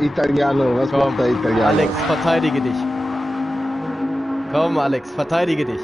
Italiano, was Komm, macht der Italiano? Alex, verteidige dich. Komm, Alex, verteidige dich.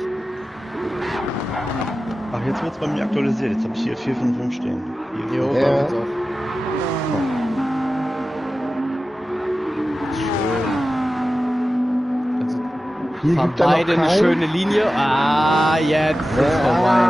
Ach, jetzt wird's bei mir aktualisiert. Jetzt habe ich hier 4 von 5 stehen. Hier, Jo. Ja. bei uns auch. Schön. Also, Hier er beide eine schöne Linie. Ah, jetzt ist Ja. vorbei.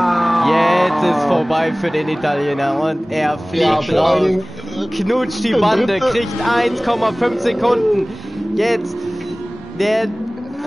Jetzt ist vorbei für den Italiener und er Ja, fliegt vor raus. Dingen, Knutscht die Bande, kriegt 1,5 Sekunden. Jetzt der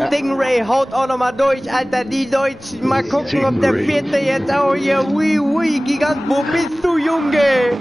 Stingray haut auch nochmal durch, Alter. Die Deutschen. Mal gucken, ob der vierte jetzt auch hier. Ui, ui, Gigant. Wo bist du, Junge?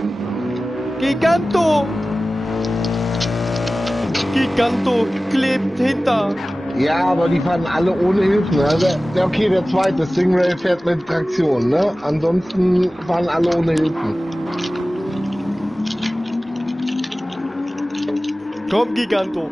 Giganto. Giganto klebt hinter. Ja, aber die fahren alle ohne Hilfen. Also, der, okay, der zweite, Stingray fährt mit Traktion, ne? Ansonsten fahren alle ohne Hilfen. Komm, Giganto.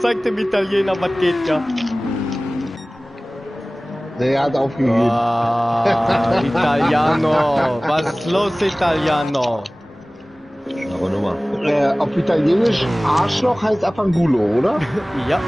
Zeig dem Italiener, was geht ja. Der hat aufgegeben. Ah, Italiano. Was ist los, Italiano? Aber Nummer. Äh, auf Italienisch Arschloch heißt Afangulo, oder? Ja.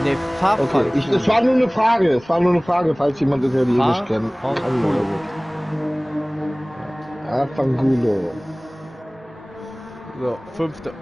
Ne, Fahrfall. Okay, ich, es war nur eine Frage, es war nur eine Frage, falls jemand Italienisch Fa- kennt. Fangulo. Afangulo. So, fünfte.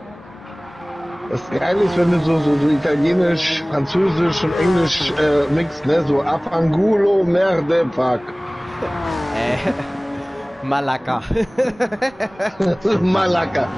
Das Geile ist, wenn du so, so, so Italienisch, Französisch und Englisch äh, mixt, ne? So Afangulo, Merde, fuck. Äh, Malaka. Malaka.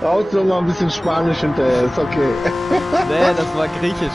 Haut noch mal ein bisschen Spanisch hinterher, ist okay. ne, das war griechisch.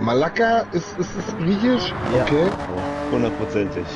Malaka, ist, ist es griechisch? Ja. Okay. Hundertprozentig.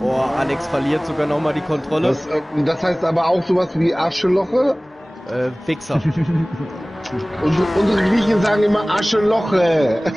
Oh, Alex verliert sogar nochmal die Kontrolle. Das, äh, das heißt aber auch sowas wie Ascheloche. Äh, Fixer. Unsere, unsere Griechen sagen immer Ascheloche.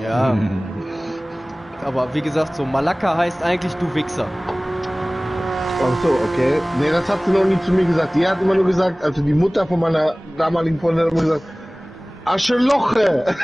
Ja. Aber wie gesagt, so Malaka heißt eigentlich du Wichser. Ach so, okay. Nee, das hat sie noch nie zu mir gesagt. Die hat immer nur gesagt, also die Mutter von meiner damaligen Freundin hat immer gesagt, Ascheloche.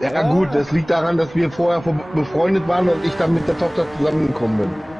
ja, gut, das liegt daran, dass wir vorher vor- befreundet waren und ich dann mit der Tochter zusammengekommen bin.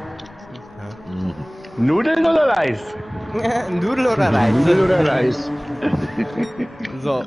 Nudeln oder Reis? Nudel oder Reis? Nudeln oder Reis? So,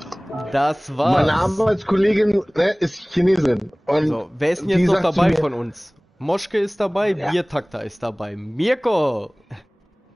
das Meine war's. Arbeitskollegin ne, ist Chinesin. Und So, wer ist denn jetzt noch dabei von uns? Moschke ist dabei, Ja. Biertakter ist dabei, Mirko,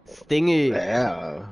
Stingy. Ja.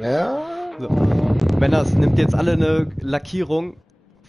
Ja. So. Männers nimmt jetzt alle eine Lackierung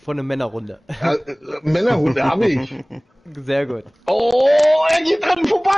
von einer Männerrunde. ja äh, Männerhunde habe ich. Sehr gut. Oh, er geht dran vorbei.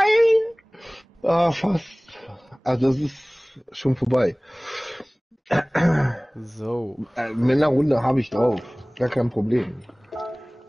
Ah, fast. Also das ist schon vorbei. So. Äh, Männerrunde habe ich drauf. Gar kein Problem.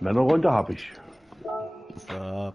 Männerrunde habe ich. so.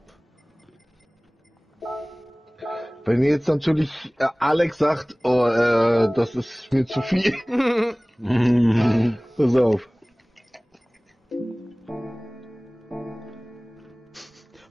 Wenn jetzt natürlich äh, Alex sagt, oh, äh, das ist mir zu viel. Pass auf.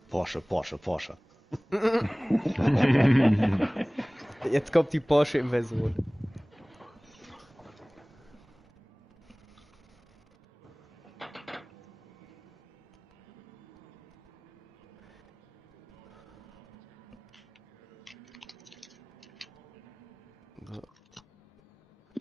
Porsche, Porsche, Porsche. Jetzt kommt die Porsche-Inversion.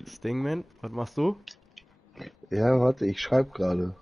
Stingman, was machst du? Ja, warte, ich schreibe gerade.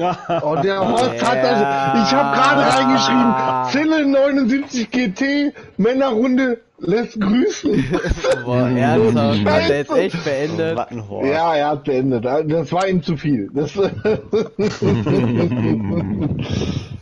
Oh, der Horst hat also, ich habe gerade reingeschrieben, Zille 79 GT, Männerrunde lässt grüßen. Boah, ernsthaft, hat er jetzt echt beendet? Wattenhorst. Ja, er hat beendet. Das war ihm zu viel. Das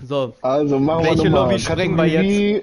So, also machen Welche wir. Lobby sprengen wir Kategorie-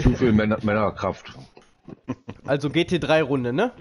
Zu viel Männer, Männerkraft. also GT3-Runde, ne?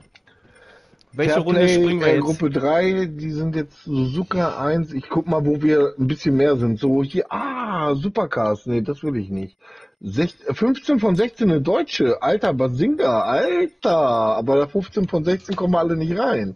Welche Fairplay, Runde springen wir äh, jetzt? Gruppe 3, die sind jetzt Suzuka 1. Ich guck mal, wo wir ein bisschen mehr sind. So hier, ah, Supercars. Nee, das will ich nicht. Sech, 15 von 16 eine Deutsche. Alter, Basinga, Alter. Aber da 15 von 16 kommen alle nicht rein.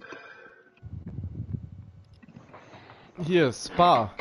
Hier, Spa.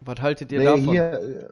Was haltet ihr Nee, davon? hier, äh,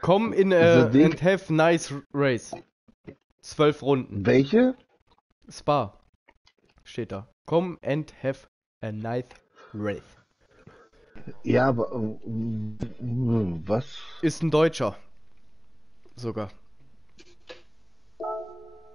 Komm in äh, and have nice race. Zwölf Runden. welche? Spa. Steht da. Come and have a nice race. Ja, aber äh, was? Ist ein Deutscher. Sogar.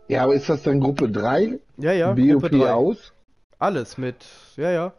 Ja, aber ist das dann Gruppe 3? Ja, ja, BOP Gruppe 3. aus? Alles mit, ja, ja.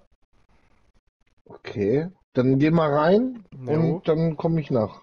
Okay. Dann geh mal rein Jo. und dann komme ich nach.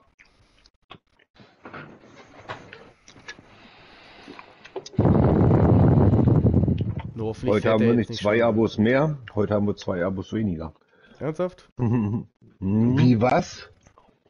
Nur hoffentlich Heute haben wir nicht zwei schon. Abos mehr, heute haben wir zwei Abos weniger. Ernsthaft? Wie was?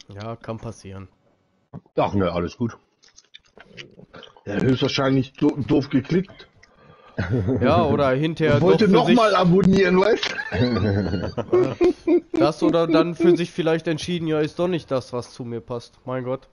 Ja, kann passieren. Ach ne, alles gut. Ja, höchstwahrscheinlich do doof geklickt. Ja, oder hinterher Ich wollte nochmal abonnieren, weißt sich das oder dann für sich vielleicht entschieden, ja, ist doch nicht das, was zu mir passt. Mein Gott.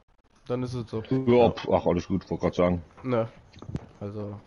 Dann ist es so. Ja, pf, ach, alles gut, wollte gerade sagen. Ne. Also.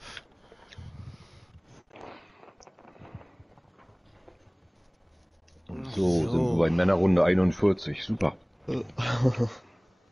So, So. sind wir bei Männerrunde 41, super.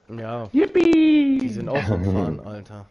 Ja, Yippie! die sind auch am Fahren, Alter.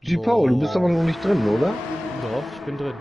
G. Paul, du bist aber noch nicht drin, oder? Doch, ich bin drin.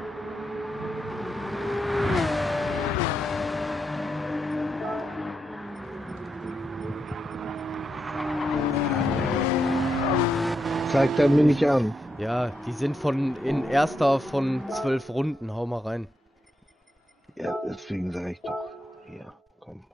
Zeigt er mir nicht an. Ja, die sind von in erster von zwölf Runden. Hau mal rein. Ja, deswegen sage ich doch. Hier, komm.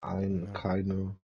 Ein, keine.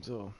So.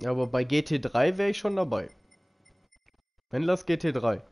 Ja, aber bei GT3 wäre ich schon dabei. Händlers GT3.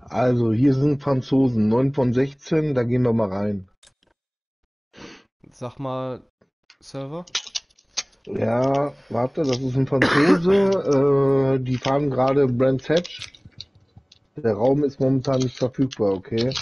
Also, hier sind Franzosen. 9 von 16, da gehen wir mal rein. Sag mal, Server. Ja, warte, das ist ein Franzose. äh, die fahren gerade Brands Hatch. Der Raum ist momentan nicht verfügbar, okay?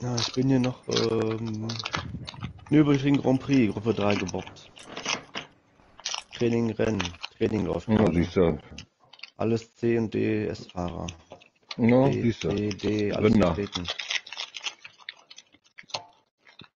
Ja, ich bin hier noch ähm, Nürburgring Grand Prix, Gruppe 3 gebockt. Training Rennen, Training läuft Ja, siehst du. Alles C und D S-Fahrer. Ja, D, siehst du. D, D, alles Rinder. vertreten.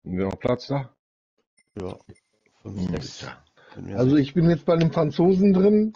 Haben wir noch Platz da? Ja, 5, Hm, 6. Also ich bin jetzt bei den Franzosen drin.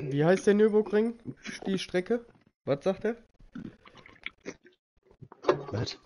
Wie heißt der Nürburgring? Die Strecke? Was sagt er?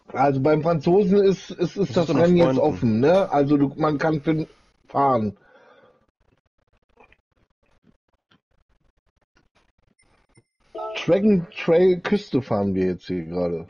Also beim Franzosen ist, ist, ist das unter Rennen jetzt offen, ne? Also du, man kann für, fahren. Dragon Trail Küste fahren wir jetzt hier gerade.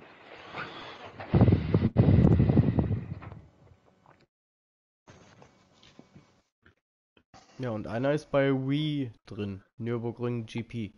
Ja, und einer ist bei Wii drin. Nürburgring GP.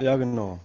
Ja, genau.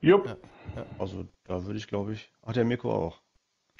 Jupp. Ja. Also da würde ich glaube ich. Ach, der Mirko auch.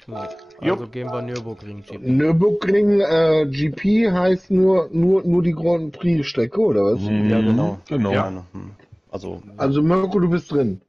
So, also gehen wir Nürburgring GP. Nürburgring äh, GP heißt nur, nur, nur die Grand Prix Strecke, oder was? Ja, genau. Genau. Ja. Hm. Also, Also Mirko, du bist drin.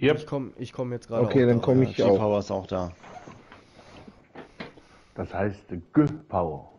Yep. Ich komme ich komm jetzt gerade Okay, auch dann da. komme ja, ich auch. G-Power ist auch da. Das heißt G-Power.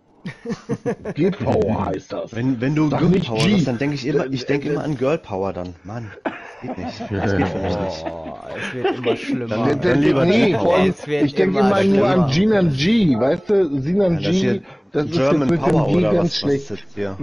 G-Power heißt das. Wenn, wenn du Sag Girl Power G. sagst, dann denke ich immer, ich denke Äh, immer an Girl Power dann. Mann, das geht nicht. Das geht für mich nicht. Oh, es wird immer schlimmer. Dann- dann der, lieber nee, vor allem, ich denke immer nur an. Jinan G, weißt du? Sinan Ja, das G, das ist German jetzt mit Power dem G oder ganz was, was ist schlecht. jetzt hier?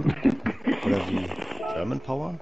Oder wie? German Power?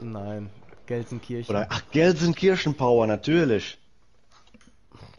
Nein, Gelsenkirchen. Oder ach, Gelsenkirchen Power, natürlich.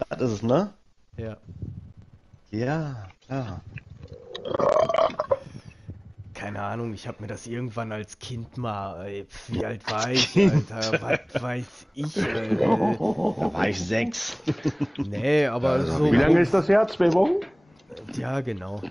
Das ist es, ne? Ja. Ja, klar. Keine Ahnung, ich habe mir das irgendwann als Kind mal. Ey, pf, wie alt war ich, Alter? Was weiß ich, Alter? Da war ich sechs. Nee, aber so. Wie lange ist das her? Zwei Wochen? Ja, genau.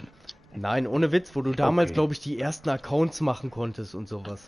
Nein, ohne Witz, wo du damals, Okay. glaube ich, die ersten Accounts machen konntest und sowas.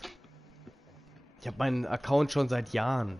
Ich habe meinen Account schon seit Jahren.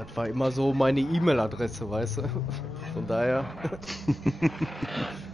Das war immer so meine E-Mail-Adresse, weißt du? Von daher.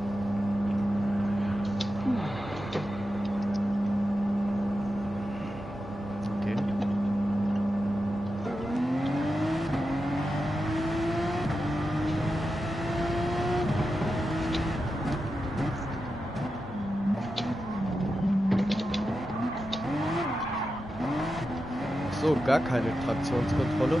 gar keine Traktionskontrolle.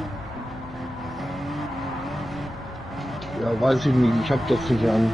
Ja, weiß ich nicht. Ich hab das nicht an.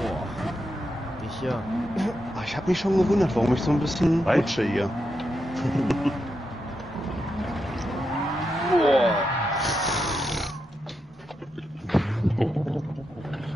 Boah. Ich ja. Ah, ich habe mich schon gewundert, warum ich so ein bisschen Weiß. rutsche hier.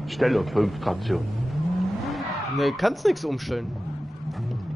Stelle auf 5 Traktion. Ne, kannst nix umstellen.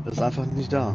Das ist einfach nicht da.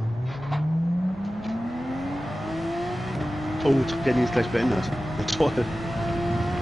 Oh, Training ist gleich beendet. Ja, toll.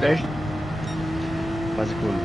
Echt? Zwei Sekunden.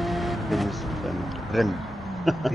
Training ist beendet. Rennen.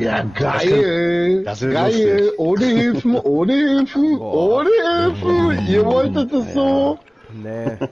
Ja, geil. das ist geil. lustig. Ohne Hilfen, ohne Hilfen, Boah. ohne Hilfen. Ihr wolltet es so. Nee.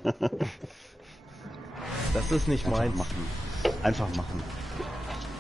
Das ist nicht Einfach meins. machen. Einfach machen.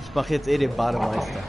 Ich mach jetzt eh den Bademeister.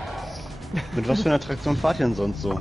Mit was für einer Traktion fahrt ihr denn sonst so?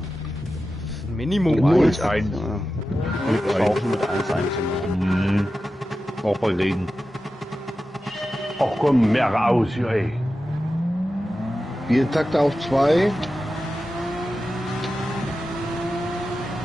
Minimum Null, eins. eins. Ja. Mit auch nur mit 1 eigentlich. immer. Mhm. Auch bei Regen. Ach komm, mehr aus, hier, ey. Wir Takte auf zwei.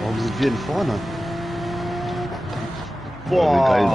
Warum sind wir denn vorne? Boah. Geil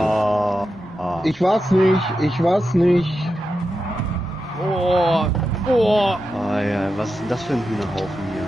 Ah. Ich war's nicht. Ich war's nicht. Oh, oh. Ah ja, was ist denn das für ein Hühnerhaufen hier?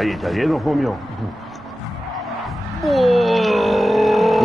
Drei Italiener vor mir.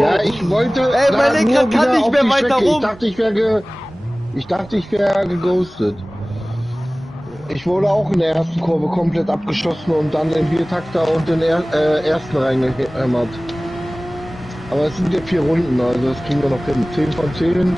Ja, ich wollte. Ey, mein Lenkrad kann nicht mehr weiter Strecke. rum. Ich dachte, ich wäre ge ich dachte, ich wäre geghostet. Ich wurde auch in der ersten Kurve komplett abgeschossen und dann den Viertakter und den er äh, ersten reingehämmert. Aber es sind ja vier Runden, also das kriegen wir noch hin. 10 von 10.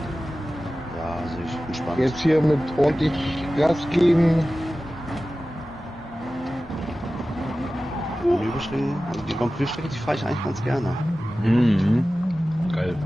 Ja, sehe ich entspannt. Jetzt hier mit ordentlich Gas geben. Also die Grand Prix-Strecke, die fahre ich eigentlich ganz gerne. Mhm. Geil.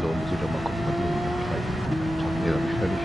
So, muss ich doch mal gucken, was wir noch treiben. Nee, dann bin ich fertig.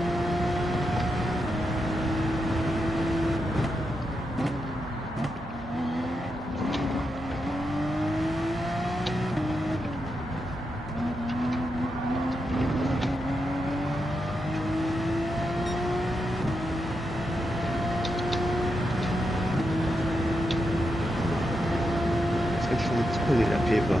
Das wird schon mit Zucker, der Pepe.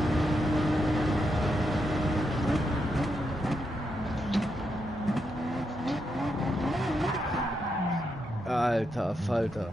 Alter Falter.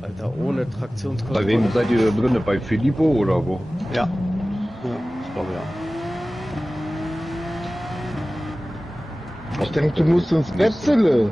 Alter, ohne Traktionskontrolle. Bei wem seid ihr da drin? Bei Filippo oder wo? Ja. Ja, ich glaube ja. Ich denke, du musst ins Betzele.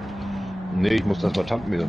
Nee, ich muss das mal tanken wieder.